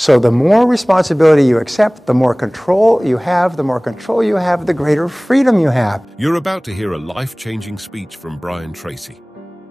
So the more responsibility you accept, the more control you have, the more control you have, the greater freedom you have. You're about to hear a life changing speech from Brian Tracy.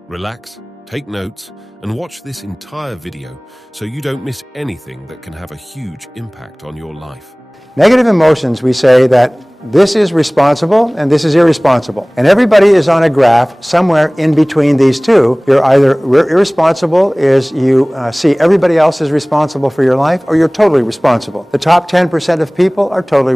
Relax, take notes, and watch this entire video so you don't miss anything that can have a huge impact on your life. Negative emotions, we say that this is responsible and this is irresponsible. And everybody is on a graph somewhere in between these two. You're either irresponsible is you uh, see everybody else is responsible for your life or you're totally responsible. The top 10% of people are totally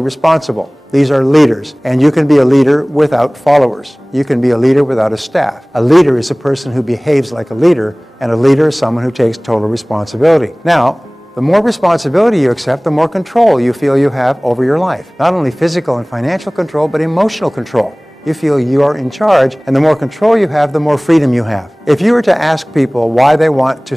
responsible. These are leaders. And you can be a leader without followers. You can be a leader without a staff. A leader is a person who behaves like a leader and a leader is someone who takes total responsibility. Now, the more responsibility you accept, the more control you feel you have over your life. Not only physical and financial control, but emotional control. You feel you are in charge, and the more control you have, the more freedom you have. If you were to ask people why they want to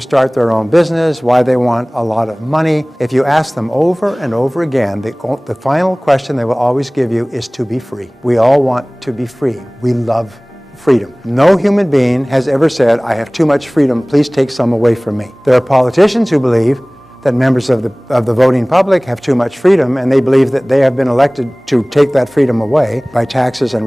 start their own business, why they want a lot of money, if you ask them over and over again, the, the final question they will always give you is to be free. We all want to be free. We love freedom. No human being has ever said, I have too much freedom, please take some away from me. There are politicians who believe that members of the, of the voting public have too much freedom and they believe that they have been elected to take that freedom away by taxes and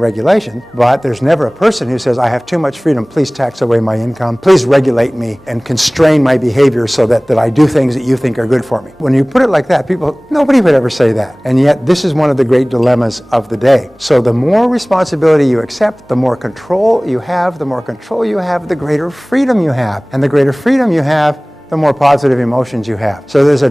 regulation. But there's never a person who says, I have too much freedom, please tax away my income, please regulate me and constrain my behavior so that, that I do things that you think are good for me. When you put it like that, people, nobody would ever say that. And yet this is one of the great dilemmas of the day. So the more responsibility you accept, the more control you have, the more control you have, the greater freedom you have. And the greater freedom you have, the more positive emotions you have. So there's a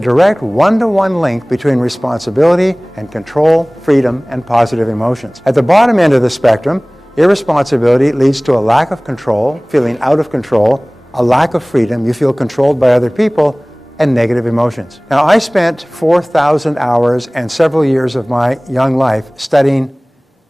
direct one-to-one link between responsibility and control, freedom, and positive emotions. At the bottom end of the spectrum, irresponsibility leads to a lack of control, feeling out of control, a lack of freedom, you feel controlled by other people, and negative emotions. Now, I spent 4,000 hours and several years of my young life studying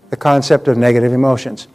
the concept of negative emotions.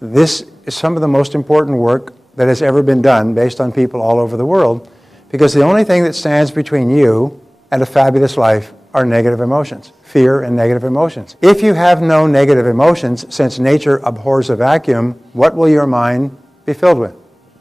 This is some of the most important work that has ever been done based on people all over the world because the only thing that stands between you and a fabulous life are negative emotions, fear and negative emotions. If you have no negative emotions, since nature abhors a vacuum, what will your mind be filled with?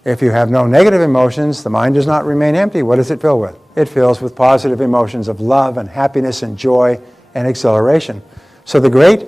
If you have no negative emotions, the mind does not remain empty. What does it fill with? It fills with positive emotions of love and happiness and joy and exhilaration. So the great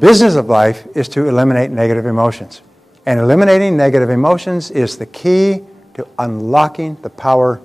business of life is to eliminate negative emotions. And eliminating negative emotions is the key to unlocking the power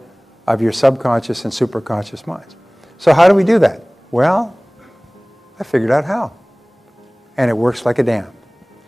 of your subconscious and superconscious minds. So how do we do that? Well, I figured out how. And it works like a dam.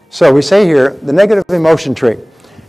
So we say here, the negative emotion tree.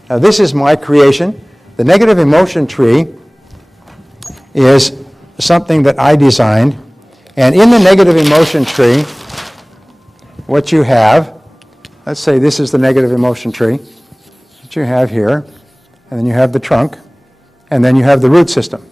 Now this is my creation. The negative emotion tree is something that I designed. And in the negative emotion tree, what you have, let's say this is the negative emotion tree what you have here and then you have the trunk, and then you have the root system.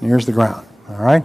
And here's the ground, all right?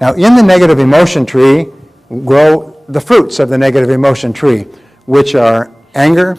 Now, in the negative emotion tree grow the fruits of the negative emotion tree, which are anger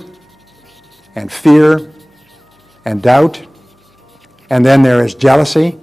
and fear and doubt. And then there is jealousy,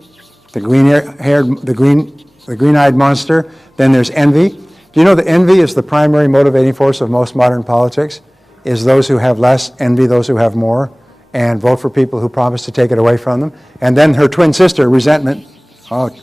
the green-haired, the green, the green-eyed monster. Then there's envy. Do you know that envy is the primary motivating force of most modern politics? Is those who have less envy those who have more? And vote for people who promise to take it away from them. And then her twin sister, resentment, oh,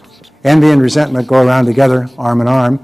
envy and resentment go around together, arm in arm.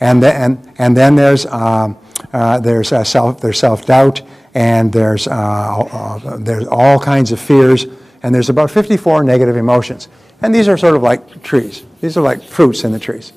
And then, and, and then there's, um, uh, there's, uh, self, there's self-doubt, and there's, uh, uh, there's all kinds of fears, and there's about 54 negative emotions. And these are sort of like trees. These are like fruits in the trees.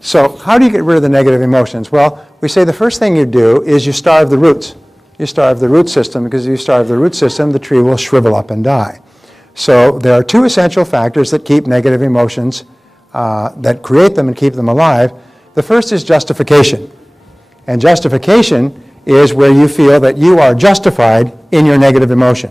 So how do you get rid of the negative emotions? Well, we say the first thing you do is you starve the roots you starve the root system because if you starve the root system, the tree will shrivel up and die. So there are two essential factors that keep negative emotions, uh, that create them and keep them alive. The first is justification. And justification is where you feel that you are justified in your negative emotion.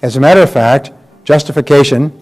As a matter of fact, justification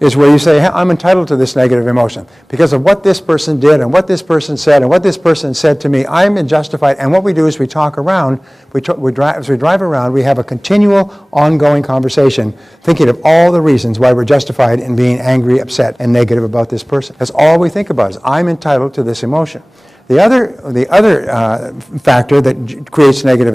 is where you say, I'm entitled to this negative emotion because of what this person did and what this person said and what this person said to me. I'm justified. And what we do is we talk around, we, we drive, as we drive around, we have a continual, ongoing conversation thinking of all the reasons why we're justified in being angry, upset, and negative about this person. That's all we think about is I'm entitled to this emotion. The other, the other uh, factor that creates negative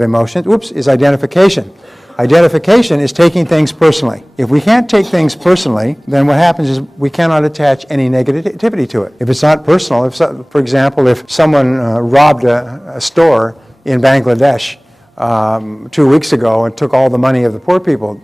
emotion, oops, is identification. Identification is taking things personally. If we can't take things personally, then what happens is we cannot attach any negativity to it. If it's not personal, if so, for example, if someone uh, robbed a, a, store in Bangladesh um, two weeks ago and took all the money of the poor people,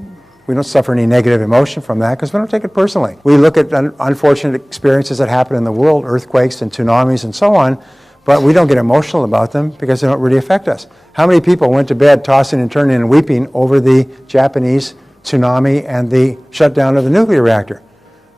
we don't suffer any negative emotion from that because we don't take it personally. We look at un unfortunate experiences that happen in the world, earthquakes and tsunamis and so on, but we don't get emotional about them because they don't really affect us. How many people went to bed tossing and turning and weeping over the Japanese tsunami and the shutdown of the nuclear reactor?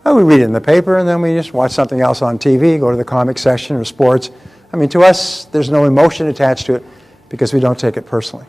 Well, we read it in the paper and then we just watch something else on TV, go to the comic section or sports. I mean, to us, there's no emotion attached to it because we don't take it personally.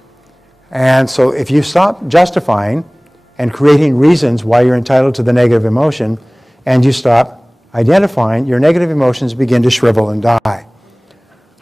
And so if you stop justifying and creating reasons why you're entitled to the negative emotion and you stop identifying, your negative emotions begin to shrivel and die.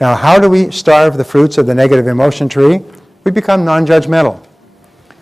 Now, how do we starve the fruits of the negative emotion tree? We become non-judgmental.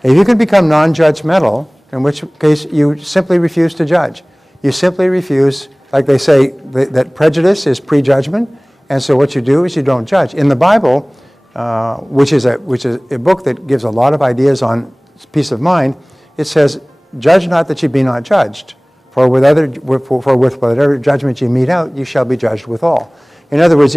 If you can become non-judgmental, in which case you simply refuse to judge. You simply refuse, like they say, that prejudice is prejudgment, and so what you do is you don't judge. In the Bible, uh, which, is a, which is a book that gives a lot of ideas on peace of mind, it says, judge not that you be not judged, for with, other, for, for with whatever judgment you mete out, you shall be judged withal. In other words,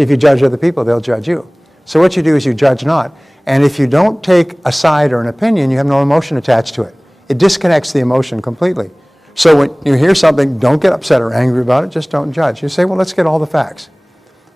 if you judge other people, they'll judge you. So what you do is you judge not. And if you don't take a side or an opinion, you have no emotion attached to it. It disconnects the emotion completely. So when you hear something, don't get upset or angry about it, just don't judge. You say, well, let's get all the facts.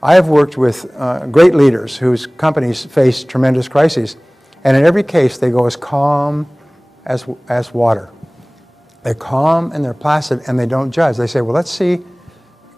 I have worked with uh, great leaders whose companies face tremendous crises, and in every case, they go as calm as, as water. They're calm and they're placid, and they don't judge. They say, well, let's see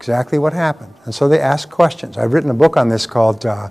exactly what happened. And so they ask questions. I've written a book on this called, uh,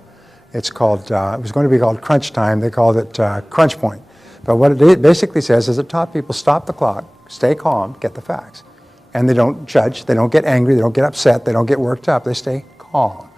it's called, uh, it was going to be called Crunch Time. They called it uh, Crunch Point. But what it basically says is it taught people stop the clock, stay calm, get the facts. And they don't judge, they don't get angry, they don't get upset, they don't get worked up, they stay calm.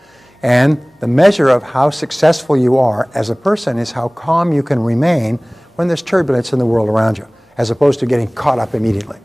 And the measure of how successful you are as a person is how calm you can remain when there's turbulence in the world around you, as opposed to getting caught up immediately.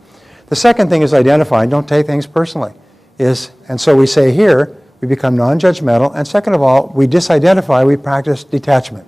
The second thing is identifying, don't take things personally is, and so we say here, we become non-judgmental, and second of all, we disidentify, we practice detachment.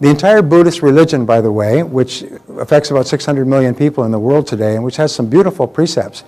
The entire Buddhist religion, by the way, which affects about 600 million people in the world today, and which has some beautiful precepts,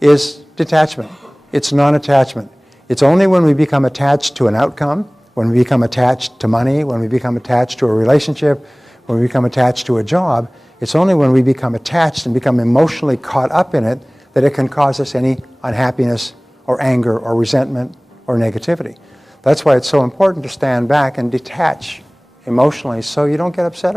is detachment. It's non-attachment. It's only when we become attached to an outcome, when we become attached to money, when we become attached to a relationship, when we become attached to a job, it's only when we become attached and become emotionally caught up in it that it can cause us any unhappiness or anger or resentment or negativity. That's why it's so important to stand back and detach emotionally so you don't get upset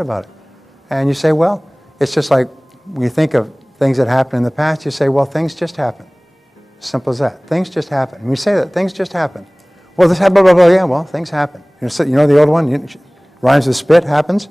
about it. And you say, well, it's just like when you think of things that happened in the past, you say, well, things just happen. Simple as that. Things just happen. And we say that, things just happen. Well, this happened, blah, blah, blah, yeah, well, things happen. You know, you know the old one, you, rhymes with spit, happens?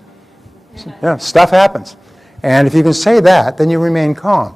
Yeah, stuff happens. And if you can say that, then you remain calm.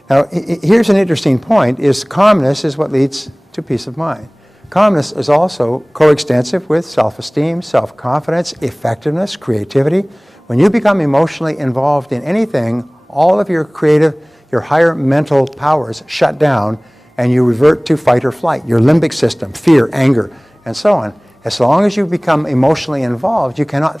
Now, here's an interesting point, is calmness is what leads to peace of mind. Calmness is also coextensive with self-esteem, self-confidence, effectiveness, creativity. When you become emotionally involved in anything, all of your creative, your higher mental powers shut down and you revert to fight or flight, your limbic system, fear, anger, and so on. As long as you become emotionally involved, you cannot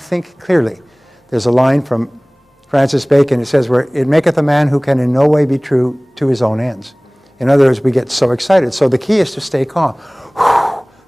think clearly. There's a line from Francis Bacon, it says, where it maketh a man who can in no way be true to his own ends. In other words, we get so excited. So the key is to stay calm.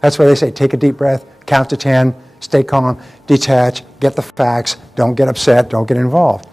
That's why they say take a deep breath, count to 10, stay calm, detach, get the facts, don't get upset, don't get involved.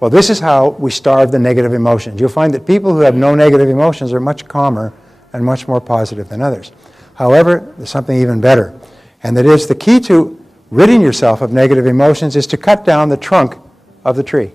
Well, this is how we starve the negative emotions. You'll find that people who have no negative emotions are much calmer and much more positive than others. However, there's something even better, and that is the key to ridding yourself of negative emotions is to cut down the trunk of the tree,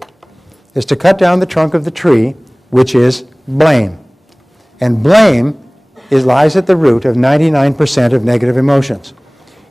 is to cut down the trunk of the tree, which is blame. And blame is, lies at the root of 99% of negative emotions.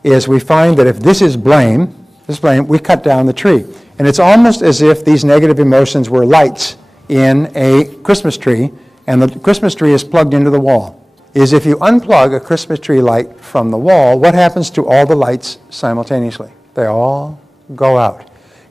Is we find that if this is blame, this blame, we cut down the tree. And it's almost as if these negative emotions were lights in a Christmas tree, and the Christmas tree is plugged into the wall. Is if you unplug a Christmas tree light from the wall, what happens to all the lights simultaneously? They all go out.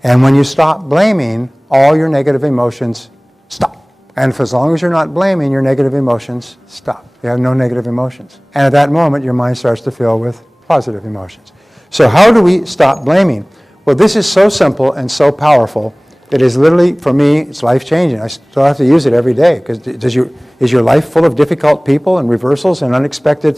And when you stop blaming, all your negative emotions stop. And for as long as you're not blaming, your negative emotions stop. You have no negative emotions. And at that moment, your mind starts to fill with positive emotions. So how do we stop blaming? Well, this is so simple and so powerful It is literally, for me, it's life-changing. I still have to use it every day, because does your, is your life full of difficult people and reversals and unexpected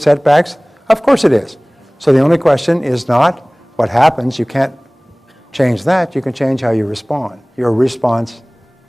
setbacks? Of course it is. So the only question is not what happens. You can't change that. You can change how you respond, your response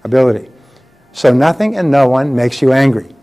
ability. So nothing and no one makes you angry.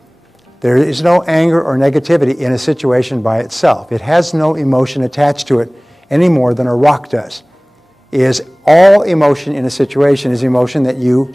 There is no anger or negativity in a situation by itself. It has no emotion attached to it any more than a rock does. Is all emotion in a situation is emotion that you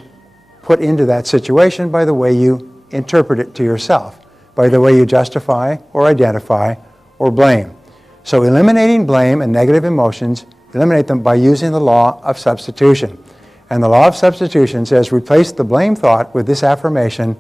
put into that situation by the way you interpret it to yourself, by the way you justify or identify or blame. So eliminating blame and negative emotions, eliminate them by using the law of substitution. And the law of substitution says replace the blame thought with this affirmation,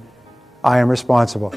I am responsible.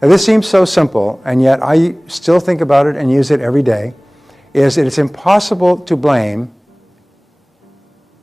Now this seems so simple, and yet I still think about it and use it every day, is that it's impossible to blame,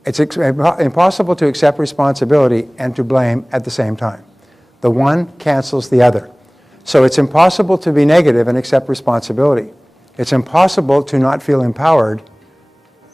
it's impossible to accept responsibility and to blame at the same time. The one cancels the other. So it's impossible to be negative and accept responsibility. It's impossible to not feel empowered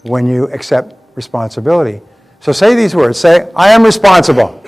when you accept responsibility. So say these words. Say, I am responsible.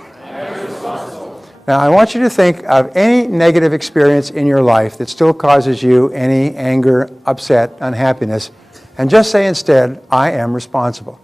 Now, I want you to think of any negative experience in your life that still causes you any anger, upset, unhappiness, and just say instead, I am responsible.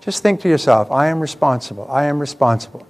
Just think to yourself, I am responsible. I am responsible.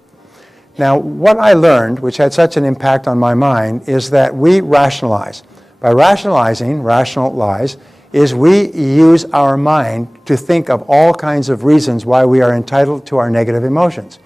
Now, what I learned, which had such an impact on my mind, is that we rationalize. By rationalizing, rationalize, is we use our mind to think of all kinds of reasons why we are entitled to our negative emotions.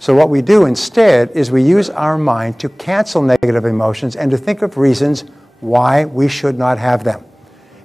So what we do instead is we use our mind to cancel negative emotions and to think of reasons why we should not have them.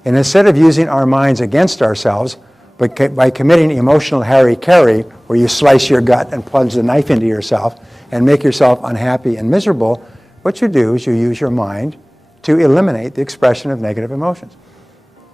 And instead of using our minds against ourselves, but by committing emotional hara-kiri, where you slice your gut and plunge the knife into yourself and make yourself unhappy and miserable, what you do is you use your mind to eliminate the expression of negative emotions.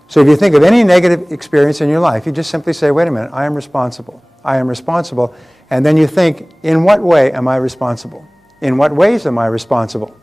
So if you think of any negative experience in your life, you just simply say, wait a minute, I am responsible. I am responsible. And then you think, in what way am I responsible? In what ways am I responsible?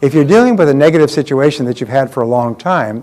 If you're dealing with a negative situation that you've had for a long time,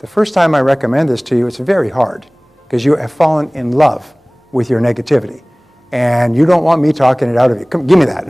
the first time I recommend this to you, it's very hard because you have fallen in love with your negativity. And you don't want me talking it out of you. Come, give me that.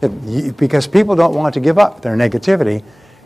because people don't want to give up their negativity.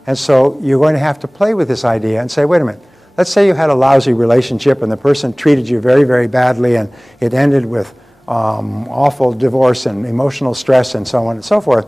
And so you're going to have to play with this idea and say, wait a minute, Let's say you had a lousy relationship and the person treated you very, very badly and it ended with um, awful divorce and emotional stress and so on and so forth.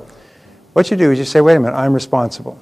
What you do is you say, wait a minute, I'm responsible.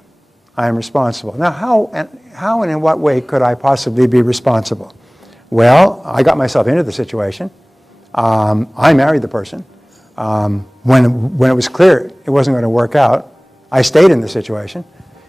I am responsible. Now, how and, how and in what way could I possibly be responsible? Well, I got myself into the situation. Um, I married the person. Um, when, when it was clear it wasn't going to work out, I stayed in the situation.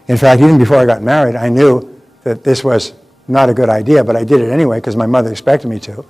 In fact, even before I got married, I knew that this was not a good idea, but I did it anyway because my mother expected me to.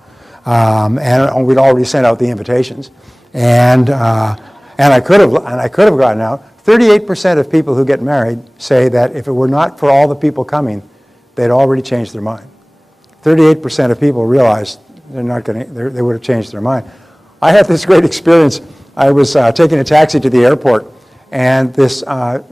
Um, and we'd already sent out the invitations. And, uh, and, I could have, and I could have gotten out. 38% of people who get married say that if it were not for all the people coming, they'd already changed their mind. 38% of people realize they're not going to, they would have changed their mind. I had this great experience. I was uh, taking a taxi to the airport, and this, uh,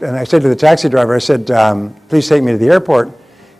and I said to the taxi driver, I said, um, please take me to the airport.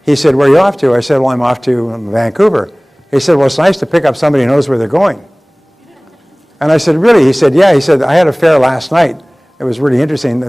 He said, where are you off to? I said, well, I'm off to Vancouver. He said, well, it's nice to pick up somebody who knows where they're going. And I said, really? He said, yeah. He said, I had a fare last night. It was really interesting.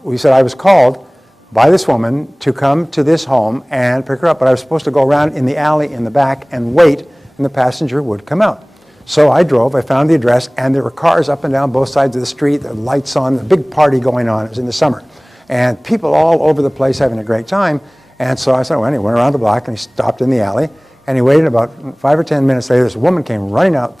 He said, I was called by this woman to come to this home and pick her up, but I was supposed to go around in the alley in the back and wait, and the passenger would come out. So I drove, I found the address, and there were cars up and down both sides of the street, the lights on, a big party going on. It was in the summer. And people all over the place having a great time. And so I said, well, he went around the block and he stopped in the alley. And he waited about five or ten minutes later. This woman came running out,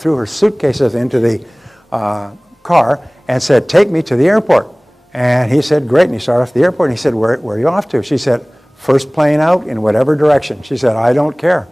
threw her suitcases into the uh, car, and said, take me to the airport. And he said, great. And he started off the airport. And he said, where, where are you off to? She said, first plane out in whatever direction. She said, I don't care.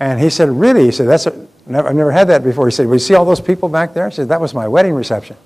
And he said, really? He said, that's a, never, I've never had that before. He said, well, you see all those people back there? He said, that was my wedding reception.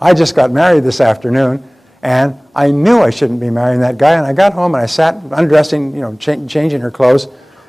I just got married this afternoon. And I knew I shouldn't be marrying that guy. And I got home and I sat undressing, you know, ch- changing her clothes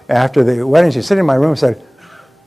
after the wedding. She sat in my room and said,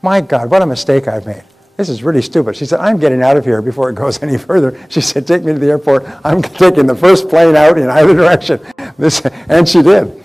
My God, what a mistake I've made. This is really stupid. She said, I'm getting out of here before it goes any further. She said, Take me to the airport. I'm taking the first plane out in either direction. This, and she did.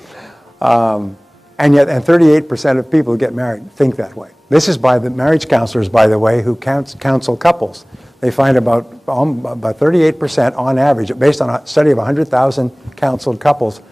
Um, And yet, and 38% of people who get married think that way. This is by the marriage counselors, by the way, who counsel couples. They find about, um, about 38% on average, based on a study of 100,000 counseled couples,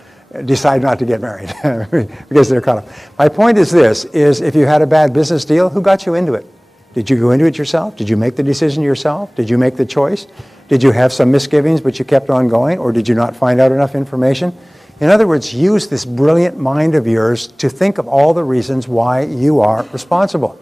decide not to get married because they're caught up. My point is this, is if you had a bad business deal, who got you into it? Did you go into it yourself? Did you make the decision yourself? Did you make the choice? Did you have some misgivings but you kept on going or did you not find out enough information? In other words, use this brilliant mind of yours to think of all the reasons why you are responsible.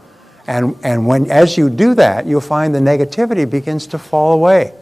And, and when, as you do that, you'll find the negativity begins to fall away.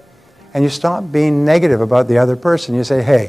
And you stop being negative about the other person. You say, hey,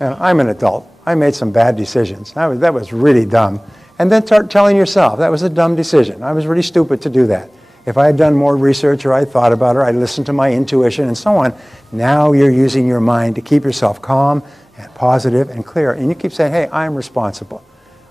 you know, I'm an adult. I made some bad decisions. That was, that was really dumb. And then start telling yourself, that was a dumb decision. I was really stupid to do that. If I had done more research or I thought about it, or I listened to my intuition and so on. Now you're using your mind to keep yourself calm and positive and clear. And you keep saying, hey, I am responsible.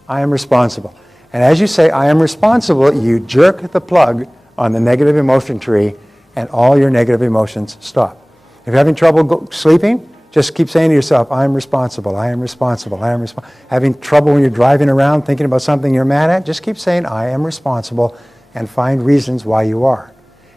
I am responsible. And as you say, I am responsible, you jerk the plug on the negative emotion tree and all your negative emotions stop. If you're having trouble sleeping, just keep saying to yourself, I am responsible, I am responsible, I am responsible. Having trouble when you're driving around thinking about something you're mad at, just keep saying, I am responsible and find reasons why you are.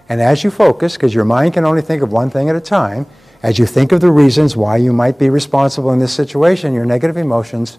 And as you focus, because your mind can only think of one thing at a time, as you think of the reasons why you might be responsible in this situation, your negative emotions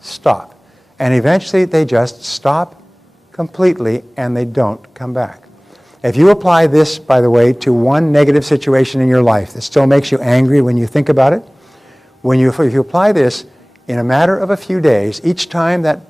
stop. And eventually they just stop completely and they don't come back. If you apply this, by the way, to one negative situation in your life that still makes you angry when you think about it, when you, if you apply this in a matter of a few days, each time that,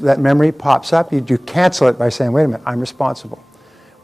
that memory pops up, you, you cancel it by saying, wait a minute, I'm responsible.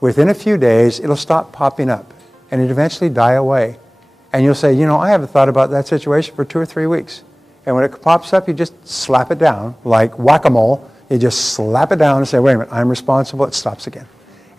Within a few days, it'll stop popping up and it eventually die away. And you'll say, you know, I haven't thought about that situation for two or three weeks. And when it pops up, you just slap it down like whack-a-mole. You just slap it down and say, wait a minute, I'm responsible. It stops again.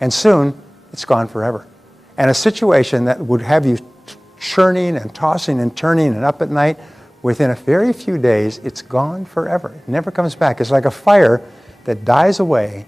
And soon, it's gone forever. And a situation that would have you churning and tossing and turning and up at night, within a very few days, it's gone forever. It never comes back. It's like a fire that dies away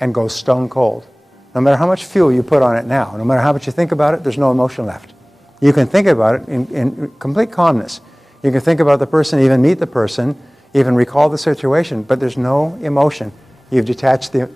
and goes stone cold. No matter how much fuel you put on it now, no matter how much you think about it, there's no emotion left. You can think about it in, in complete calmness. You can think about the person, even meet the person, even recall the situation, but there's no emotion. You've detached the,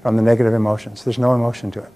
from the negative emotions. There's no emotion to it.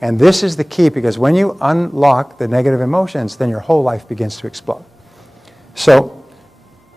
And this is the key because when you unlock the negative emotions, then your whole life begins to explode. So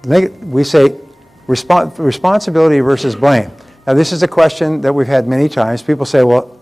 we say responsibility versus blame. Now, this is a question that we've had many times. People say, well,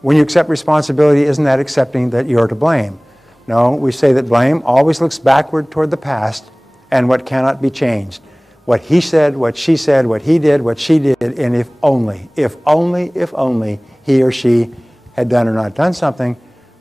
when you accept responsibility, isn't that accepting that you're to blame? No, we say that blame always looks backward toward the past and what cannot be changed. What he said, what she said, what he did, what she did, and if only, if only, if only he or she had done or not done something.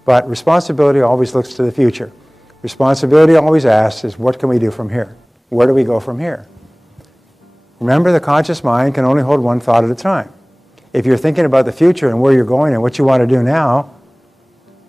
But responsibility always looks to the future. Responsibility always asks is what can we do from here? Where do we go from here? Remember, the conscious mind can only hold one thought at a time. If you're thinking about the future and where you're going and what you want to do now,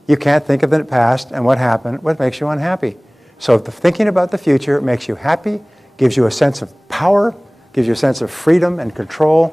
you can't think of the past and what happened, what makes you unhappy. So thinking about the future makes you happy, gives you a sense of power, gives you a sense of freedom and control,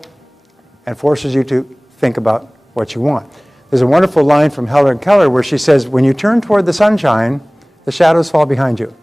and forces you to think about what you want. There's a wonderful line from Helen Keller where she says, when you turn toward the sunshine, the shadows fall behind you.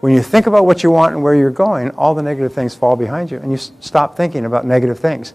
When you think about what you want and where you're going, all the negative things fall behind you, and you stop thinking about negative things.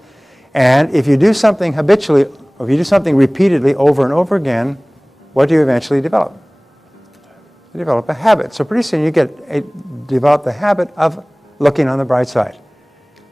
And if you do something habitually, if you do something repeatedly over and over again, what do you eventually develop? Develop a habit. So pretty soon you get a, develop the habit of looking on the bright side.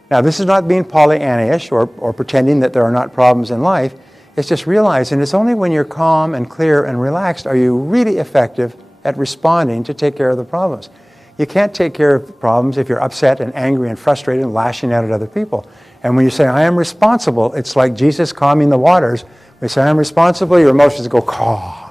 Now, this is not being Pollyannish or, or pretending that there are not problems in life. It's just realizing it's only when you're calm and clear and relaxed are you really effective at responding to take care of the problems. You can't take care of problems if you're upset and angry and frustrated and lashing out at other people. And when you say, I am responsible, it's like Jesus calming the waters. We say, I am responsible, your emotions go calm.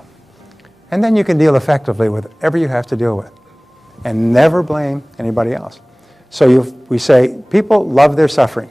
And then you can deal effectively with whatever you have to deal with. And never blame anybody else. So we say people love their suffering.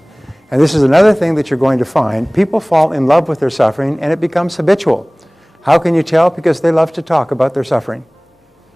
And this is another thing that you're going to find. People fall in love with their suffering and it becomes habitual. How can you tell? Because they love to talk about their suffering.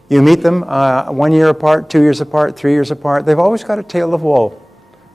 You meet them uh, one year apart, two years apart, three years apart. They've always got a tale of woe.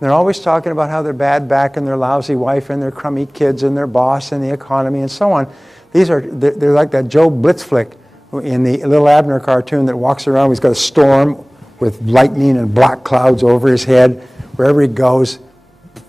They're always talking about how their bad back and their lousy wife and their crummy kids and their boss and the economy and so on. These are, they're, like that Joe Btfsplk in the Little Abner cartoon that walks around. He's got a storm with lightning and black clouds over his head. Wherever he goes,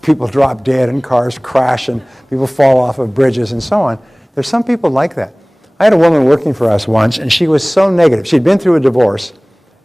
people drop dead and cars crash and people fall off of bridges and so on. There's some people like that. I had a woman working for us once, and she was so negative. She'd been through a divorce,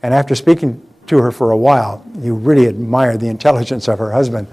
and after speaking to her for a while, you really admire the intelligence of her husband.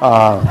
Uh,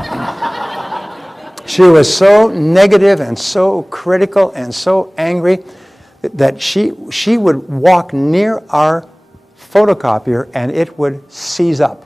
she was so negative and so critical and so angry that she, she would walk near our photocopier and it would seize up.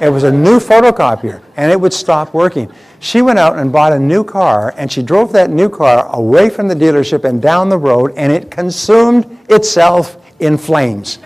It was a new photocopier and it would stop working. She went out and bought a new car and she drove that new car away from the dealership and down the road and it consumed itself in flames.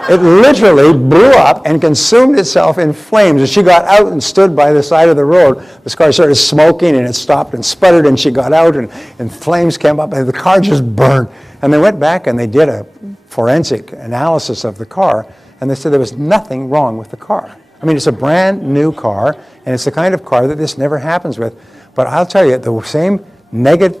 It literally blew up and consumed itself in flames. And she got out and stood by the side of the road, this car started smoking and it stopped and sputtered and she got out and, and flames came up and the car just burned. And they went back and they did a forensic analysis of the car and they said there was nothing wrong with the car. I mean, it's a brand new car and it's the kind of car that this never happens with. But I'll tell you, the same negative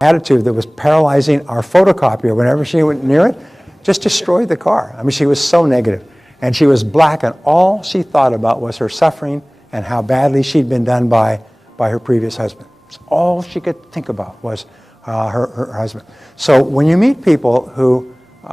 attitude that was paralyzing our photocopier whenever she went near it, just destroyed the car. I mean, she was so negative. And she was black, and all she thought about was her suffering and how badly she'd been done by, by her previous husband. It's all she could think about was uh, her, her husband. So when you meet people who uh,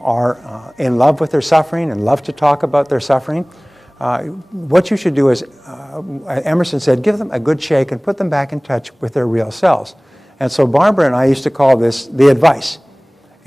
are uh, in love with their suffering and love to talk about their suffering, uh, what you should do is, uh, Emerson said, give them a good shake and put them back in touch with their real selves. And so Barbara and I used to call this the advice.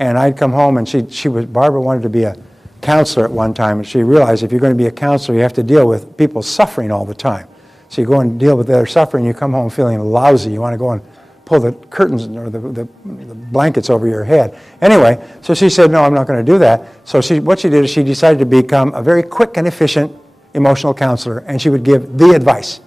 And I'd come home and she, she was, Barbara wanted to be a counselor at one time and she realized if you're going to be a counselor, you have to deal with people suffering all the time. So you go and deal with their suffering, you come home feeling lousy. You want to go and pull the curtains or the, the, the, blankets over your head. Anyway, so she said, no, I'm not going to do that. So she, what she did is she decided to become a very quick and efficient emotional counselor, and she would give the advice.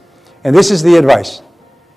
And this is the advice.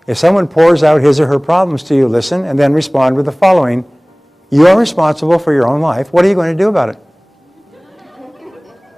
If someone pours out his or her problems to you, listen and then respond with the following you are responsible for your own life. What are you going to do about it?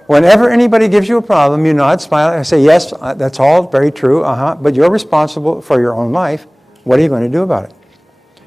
Whenever anybody gives you a problem, you nod, smile, and say, Yes, uh, that's all very true, uh-huh, but you're responsible for your own life. What are you going to do about it?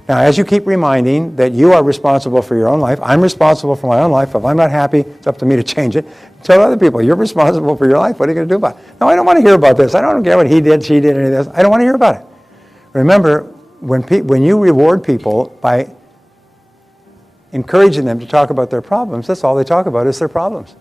Now, as you keep reminding that you are responsible for your own life, I'm responsible for my own life. If I'm not happy, it's up to me to change it. Tell other people, you're responsible for your life. What are you going to do about it? No, I don't want to hear about this. I don't care what he did, she did, any of this. I don't want to hear about it. Remember, when, when you reward people by encouraging them to talk about their problems, that's all they talk about is their problems.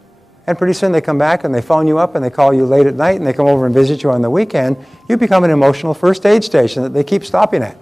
And pretty soon they come back and they phone you up and they call you late at night and they come over and visit you on the weekend. You become an emotional first aid station that they keep stopping at.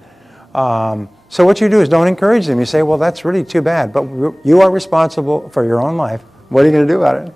Um, so what you do is don't encourage them. You say, well, that's really too bad, but you are responsible for your own life. What are you going to do about it?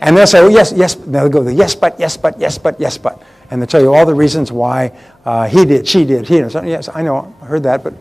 And they'll say, well, yes, yes. They'll go, yes, but, yes, but, yes, but, yes, but. And they'll tell you all the reasons why uh, he did, she did, he did. Yes, I know, I heard that, but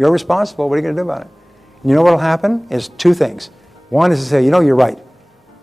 you're responsible. What are you going to do about it? And you know what will happen? Is two things. One is to say, you know, you're right.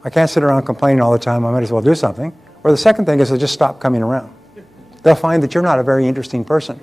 I can't sit around complaining all the time. I might as well do something. Or the second thing is to just stop coming around. They'll find that you're not a very interesting person.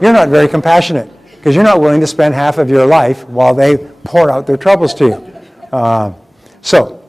You're not very compassionate because you're not willing to spend half of your life while they pour out their troubles to you. Uh, so,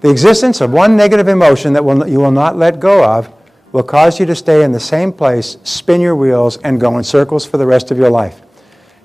the existence of one negative emotion that will, you will not let go of will cause you to stay in the same place, spin your wheels, and go in circles for the rest of your life.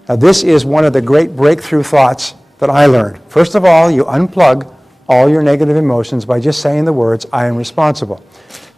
Now, this is one of the great breakthrough thoughts that I learned. First of all, you unplug all your negative emotions by just saying the words, I am responsible.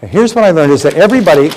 Now, here's what I learned is that everybody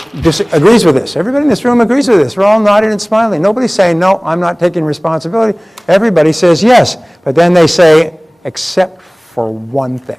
agrees with this. Everybody in this room agrees with this. We're all nodding and smiling. Nobody's saying, no, I'm not taking responsibility. Everybody says yes. But then they say, except for one thing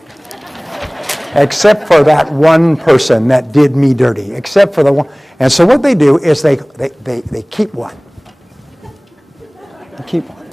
except for that one person that did me dirty, except for the one. And so what they do is they, they, they, they keep one. They keep one.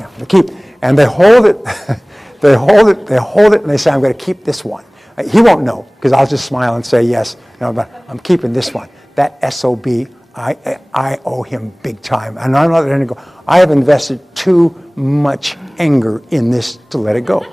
Yeah, they keep, and they hold it, they hold it, they hold it, and they say, I'm going to keep this one. Uh, he won't know, because I'll just smile and say yes, no, but I'm keeping this one. That SOB, I, I owe him big time. And I'm not letting it go. I have invested too much anger in this to let it go.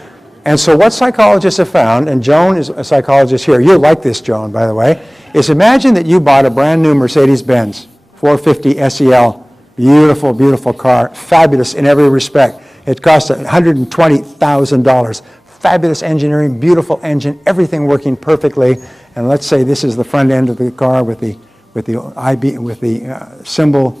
And so what psychologists have found, and Joan is a psychologist here, you like this, Joan, by the way, is imagine that you bought a brand new Mercedes-Benz 450 SEL, beautiful, beautiful car, fabulous in every respect. It cost $120,000. Fabulous engineering, beautiful engine, everything working perfectly. And let's say this is the front end of the car with the with the IB with the uh, symbol,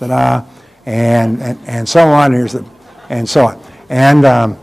ta-da, and, and and so on. Here's the and so on. And um,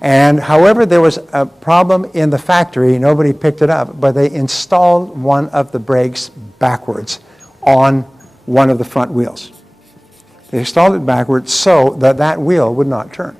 And however, there was a problem in the factory, nobody picked it up, but they installed one of the brakes backwards on one of the front wheels. They installed it backwards so that that wheel would not turn.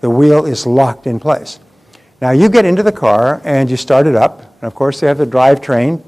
The wheel is locked in place. Now you get into the car and you start it up, and of course they have the drivetrain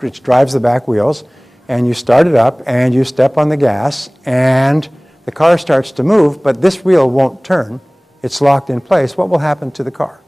which drives the back wheels, and you start it up and you step on the gas and the car starts to move, but this wheel won't turn. It's locked in place. What will happen to the car?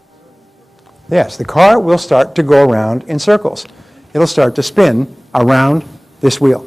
Yes, the car will start to go around in circles. It'll start to spin around this wheel.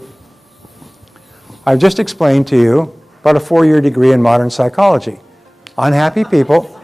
I've just explained to you about a four-year degree in modern psychology. Unhappy people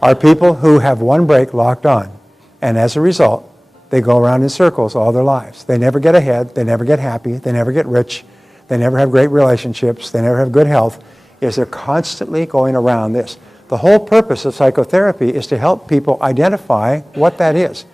are people who have one brake locked on, and as a result, they go around in circles all their lives. They never get ahead, they never get happy, they never get rich, they never have great relationships, they never have good health, is they're constantly going around this. The whole purpose of psychotherapy is to help people identify what that is,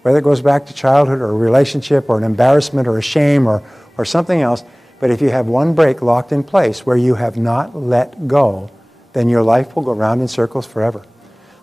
whether it goes back to childhood or a relationship or an embarrassment or a shame or, or something else. But if you have one brake locked in place where you have not let go, then your life will go round in circles forever.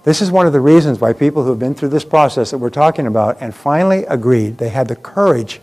This is one of the reasons why people who have been through this process that we're talking about and finally agreed, they had the courage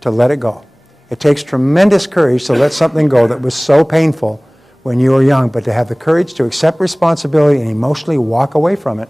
to let it go. It takes tremendous courage to let something go that was so painful when you were young, but to have the courage to accept responsibility and emotionally walk away from it,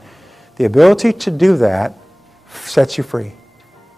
the ability to do that sets you free.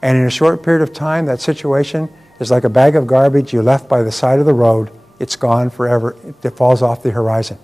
And in a short period of time, that situation is like a bag of garbage you left by the side of the road. It's gone forever. It falls off the horizon.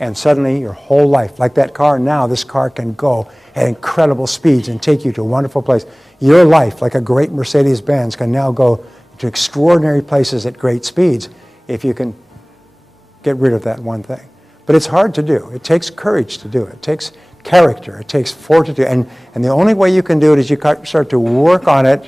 And suddenly, your whole life, like that car now, this car can go at incredible speeds and take you to a wonderful place. Your life, like a great Mercedes Benz, can now go to extraordinary places at great speeds if you can get rid of that one thing. But it's hard to do. It takes courage to do it. It takes character. It takes fortitude. And, and the only way you can do it is you start to work on it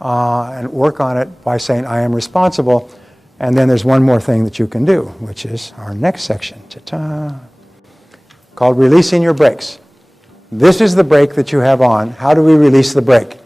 uh, and work on it by saying, I am responsible. And then there's one more thing that you can do, which is our next section, ta-ta, called releasing your brakes. This is the brake that you have on. How do we release the brake?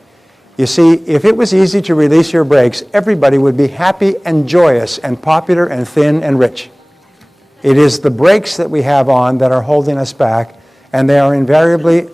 You see, if it was easy to release your brakes, everybody would be happy and joyous and popular and thin and rich. It is the brakes that we have on that are holding us back, and they are invariably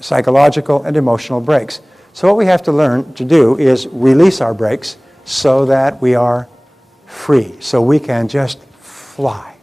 psychological and emotional brakes. So what we have to learn to do is release our brakes so that we are free, so we can just fly.